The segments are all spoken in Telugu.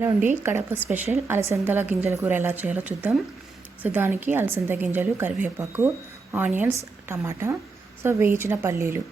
హలో అండి కడప స్పెషల్ అలసందల గింజల కూర ఎలా చేయాలో చూద్దాం. సో దానికి అలసంద గింజలు కరివేపాకు ఆనియన్స్ టమాటా సో వేయించిన పల్లీలు.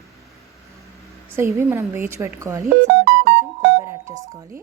సో ఇవి మనం వేయించి పెట్టుకోవాలి. కొంచెం కొబ్బరి యాడ్ చేసుకోవాలి.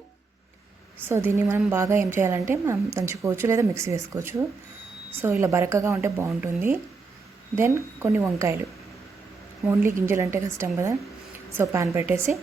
సో దీన్ని మనం బాగా ఏం చేయాలంటే మనం దంచుకోవచ్చు లేదా మిక్సీ వేసుకోవచ్చు. సో ఇలా బరకగా ఉంటే బాగుంటుంది. దెన్ కొన్ని వంకాయలు. ఓన్లీ గింజలు అంటే కష్టం కదా. సో ప్యాన్ పెట్టేసి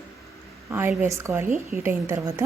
ఆయిల్ వేసుకోవాలి హీట్ అయిన తర్వాత.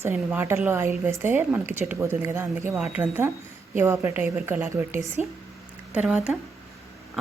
సో నేను వాటర్లో ఆయిల్ వేస్తే మనకి చెట్టుపోతుంది కదా అందుకే వాటర్ అంతా ఎవాపరేట్ అయ్యే వరకు అలాగే పెట్టేసి తర్వాత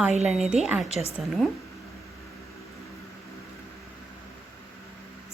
ఆయిల్ అనేది యాడ్ చేస్తాను.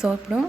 సో ఇప్పుడు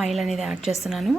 ఆయిల్ అనేది యాడ్ చేస్తున్నాను.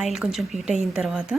ఆయిల్ కొంచెం హీట్ అయిన తర్వాత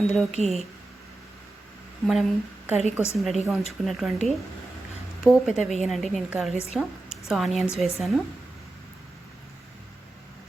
అందులోకి మనం కర్రీ కోసం రెడీగా ఉంచుకున్నటువంటి పోపు అయితే వేయనండి నేను కర్రీస్లో సో ఆనియన్స్ వేసాను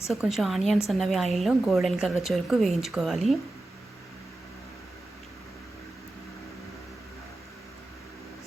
సో కొంచెం ఆనియన్స్ అన్నవి ఆయిల్లో గోల్డెన్ కలర్ వచ్చే వరకు వేయించుకోవాలి.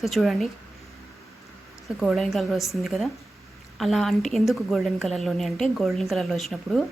సో చూడండి. సో గోల్డెన్ కలర్ వస్తుంది కదా. అలా అంటే ఎందుకు గోల్డెన్ కలర్లోనే అంటే గోల్డెన్ కలర్లో వచ్చినప్పుడు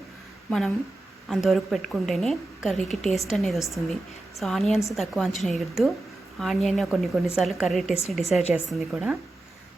మనం అంతవరకు పెట్టుకుంటేనే కర్రీకి టేస్ట్ అనేది వస్తుంది. సో ఆనియన్స్ తక్కువ అంచనా ఎగురుతూ ఆనియన్ కొన్ని కొన్నిసార్లు కర్రీ టేస్ట్ని డిసైడ్ చేస్తుంది కూడా.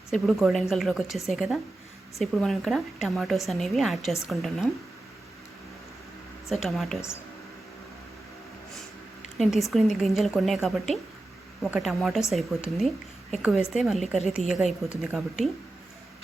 సో ఇప్పుడు గోల్డెన్ కలర్లోకి వచ్చేసాయి కదా. సో ఇప్పుడు మనం ఇక్కడ టమాటోస్ అనేవి యాడ్ చేసుకుంటున్నాం. So tomatoes. నేను తీసుకునేది గింజలు కొన్నాయి కాబట్టి ఒక టమాటో సరిపోతుంది. ఎక్కువ వేస్తే మళ్ళీ కర్రీ తీయగా అయిపోతుంది కాబట్టి.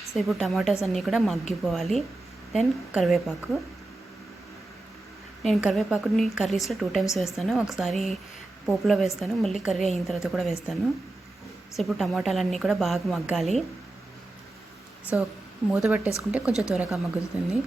సో ఇప్పుడు టమాటోస్ అన్నీ కూడా మగ్గిపోవాలి. దెన్ కరివేపాకు. నేను కరివేపాకుని కర్రీస్లో టూ టైమ్స్ వేస్తాను. ఒకసారి పోపులో వేస్తాను. మళ్ళీ కర్రీ అయిన తర్వాత కూడా వేస్తాను. సో ఇప్పుడు టమాటాలన్నీ కూడా బాగా మగ్గాలి. సో మూత పెట్టేసుకుంటే కొంచెం త్వరగా మగ్గుతుంది.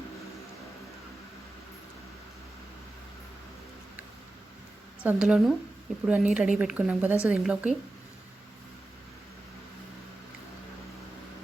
సో అందులోనూ ఇప్పుడు అన్నీ రెడీ పెట్టుకున్నాం కదా సో దీంట్లోకి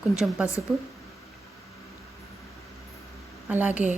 కొంచెం పసుపు అలాగే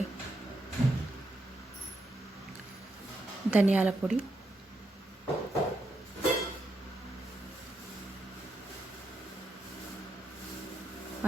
ధనియాల పొడి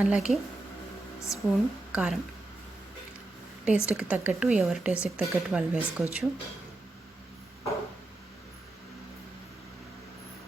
అలాగే స్పూన్ కారం. టేస్ట్కి తగ్గట్టు ఎవరి టేస్ట్కి తగ్గట్టు వాళ్ళు వేసుకోవచ్చు.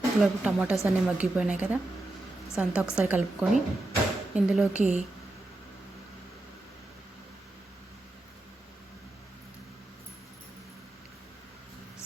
ఇప్పుడు టమాటాస్ అన్నీ మగ్గిపోయినాయి కదా సంత ఒకసారి కలుపుకొని ఇందులోకి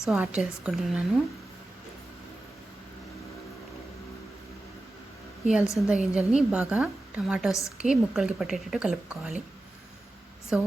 సో యాడ్ చేసుకుంటున్నాను. ఈ అలసంద గింజల్ని బాగా టమాటోస్కి ముక్కలకి పట్టేటట్టు కలుపుకోవాలి. సో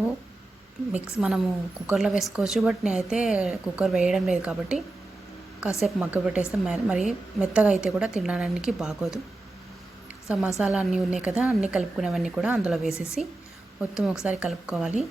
మిక్స్ మనము కుక్కర్లో వేసుకోవచ్చు బట్ నేనైతే కుక్కర్ వేయడం లేదు కాబట్టి కాసేపు మగ్గ పెట్టేస్తే మరి మెత్తగా అయితే కూడా తినడానికి బాగోదు. సో మసాలా అన్నీ ఉన్నాయి కదా అన్నీ కలుపుకునేవన్నీ కూడా అందులో వేసేసి మొత్తం ఒకసారి కలుపుకోవాలి.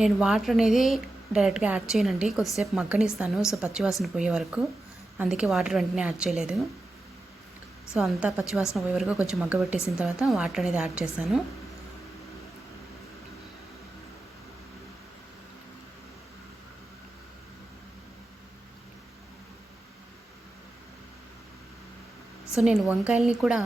నేను వాటర్ అనేది డైరెక్ట్గా యాడ్ చేయనండి కొద్దిసేపు మగ్గనిస్తాను సో పచ్చివాసన పోయే వరకు. అందుకే వాటర్ వెంటనే యాడ్ చేయలేదు. సో అంతా పచ్చివాసన పోయే వరకు కొంచెం మగ్గబెట్టేసిన తర్వాత వాటర్ అనేది యాడ్ చేశాను. సో నేను వంకాయల్ని కూడా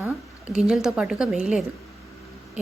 గింజలతో పాటుగా వేయలేదు.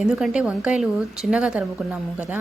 ఎందుకంటే వంకాయలు చిన్నగా తరుముకున్నాము కదా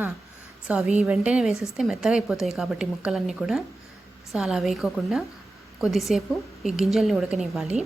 సో అవి వెంటనే వేసేస్తే మెత్తగా అయిపోతాయి కాబట్టి ముక్కలన్నీ కూడా. సో అలా వేయకోకుండా కొద్దిసేపు ఈ గింజల్ని ఉడకనివ్వాలి.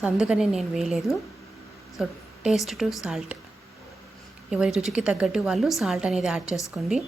సో అందుకనే నేను వేయలేదు. So taste to salt. ఎవరి రుచికి తగ్గట్టు వాళ్ళు సాల్ట్ అనేది యాడ్ చేసుకోండి.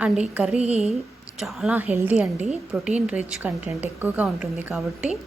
అండ్ ఈ కర్రీ చాలా హెల్దీ అండి. ప్రోటీన్ రిచ్ కంటెంట్ ఎక్కువగా ఉంటుంది కాబట్టి.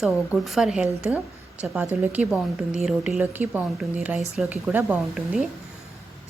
So good for health. చపాతీలోకి బాగుంటుంది రోటీలోకి బాగుంటుంది రైస్లోకి కూడా బాగుంటుంది.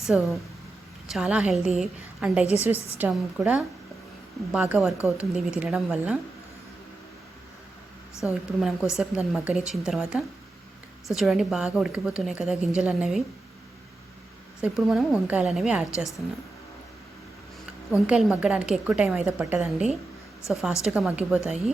సో చాలా హెల్దీ అండ్ డైజెస్టివ్ సిస్టమ్ కూడా బాగా వర్క్ అవుతుంది. ఇవి తినడం వల్ల. సో ఇప్పుడు మనం కొద్దిసేపు దాన్ని మగ్గనిచ్చిన తర్వాత సో చూడండి బాగా ఉడికిపోతున్నాయి కదా గింజలు అన్నవి సో ఇప్పుడు మనం వంకాయలు అనేవి యాడ్ చేస్తున్నాం. వంకాయలు మగ్గడానికి ఎక్కువ టైం అయితే పట్టదండి. సో ఫాస్ట్గా మగ్గిపోతాయి.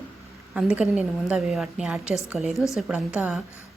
అందుకని నేను ముందు అవి వాటిని యాడ్ చేసుకోలేదు. సో ఇప్పుడు అంతా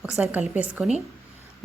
ఒకసారి కలిపేసుకొని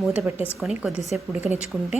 మూత పెట్టేసుకొని కొద్దిసేపు ఉడికనిచ్చుకుంటే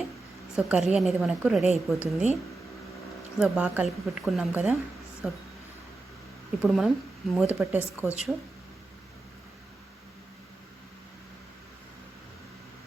సో కర్రీ అనేది మనకు రెడీ అయిపోతుంది. సో బాగా కలిపి పెట్టుకున్నాం కదా. ఇప్పుడు మనం మూత పెట్టేసుకోవచ్చు.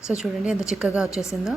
సో చూడండి ఎంత చిక్కగా వచ్చేసిందో.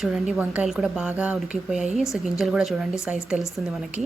చూడండి వంకాయలు కూడా బాగా ఉడికిపోయాయి. సో గింజలు కూడా చూడండి సైజ్ తెలుస్తుంది మనకి.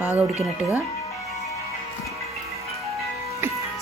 బాగా ఉడికినట్టుగా.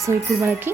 సో ఇప్పుడు మనకి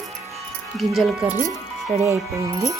గింజల కర్రీ రెడీ అయిపోయింది.